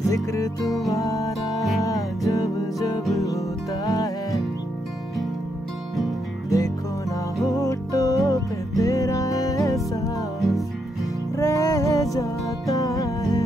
ज़िक्र तुम्हारा जब जब होता है। देखो ना होटो पे तेरा एहसास रह जाता है।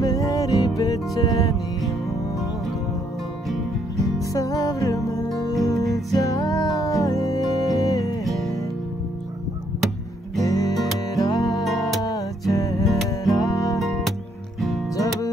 मेरी बेचैनियों को सब्र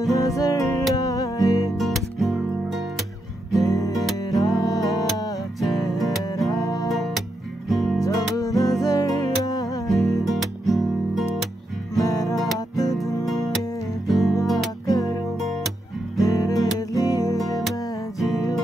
नज़र आए तेरा चेहरा जब नज़र आए मैं रात दिन दुआ करूँ तेरे लिए मैं जियो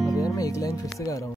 अब यार मैं एक लाइन फिर से गा रहा हूँ